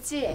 아버지.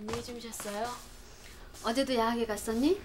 안녕히 주무셨어요? 어제도 야학에 갔었니?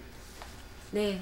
네.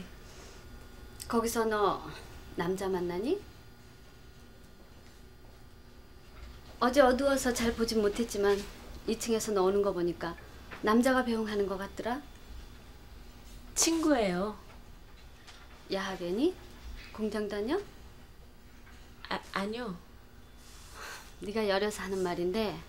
거기서 너 남자 만나니? 어제 어두워서 잘 보진 못했지만 2층에서 너 오는 거 보니까 남자가 배웅하는 것 같더라. 친구예요. 야학에니? 공장 다녀? 아, 아니요. 네가 여려서 하는 말인데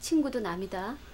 친구도 남이다.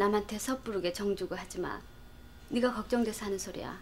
남한테 섣부르게 정주고 하지 마. 네가 걱정돼서 하는 소리야.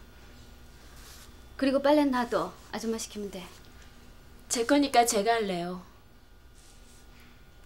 그리고 빨래 놔둬. 아줌마 시키면 돼. 제 거니까 제가 할래요.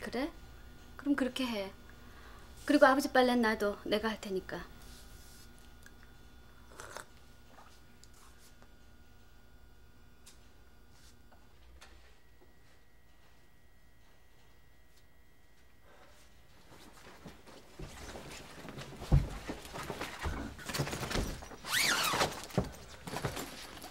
그래? 그럼 그렇게 해. 그리고 아버지 빨래 놔둬. 내가 할 테니까.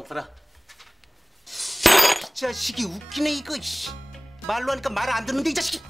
깡프라. 이 자식이 웃기네 이거. 씨. 말로 하니까 말안 듣는데 이 자식이.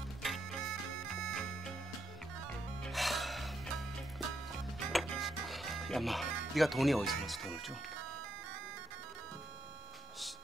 하... 야마, 네가 돈이 어디서 나서 돈을 줘?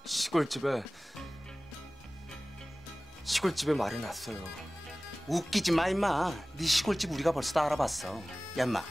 시골집에 시골집에 마련놨어요. 웃기지 마 임마. 네 시골집 우리가 벌써 다 알아봤어. 야마,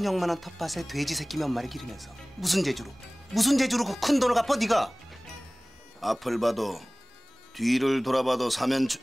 콧구녕만한 텃밭에 돼지 새끼 몇 마리 기르면서 무슨 재주로? 무슨 재주로 그 큰 돈을 갚아 네가? 앞을 봐도 뒤를 돌아봐도 사면 초,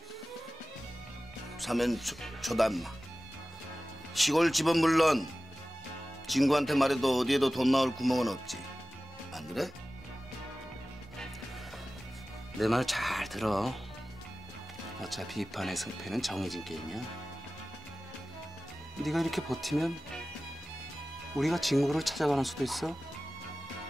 사면 초, 초단마 시골집은 물론 친구한테 말해도 어디에도 돈 나올 구멍은 없지 안 그래? 내 말 잘 들어. 어차피 이 판의 승패는 정해진 게임이야. 네가 이렇게 버티면 우리가 진구를 찾아가는 수도 있어.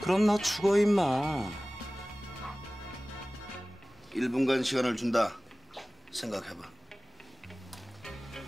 그럼 너 죽어 임마. 1분간 시간을 준다 생각해봐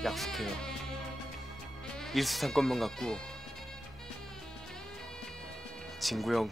약속해요. 일수상권만 갖고 진구 형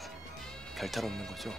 별탈 없는 거죠?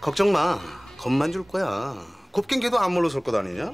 걱정 마. 겁만 줄 거야. 곱갱개도 안 물러 설 거 아니냐?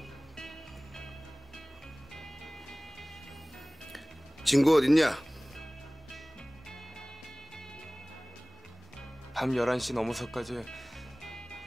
친구 어딨냐? 밤 11시 넘어서까지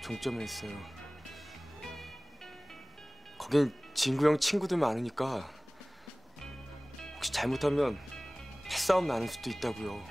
종점에 있어요. 거긴 진구 형 친구들 많으니까 혹시 잘못하면 패싸움 나는 수도 있다고요.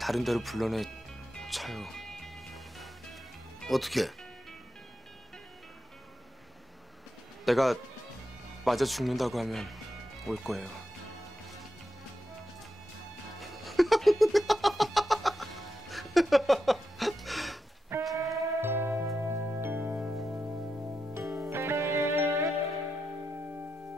다른 데로 불러내 쳐요. 어떻게? 내가 맞아 죽는다고 하면 올 거예요.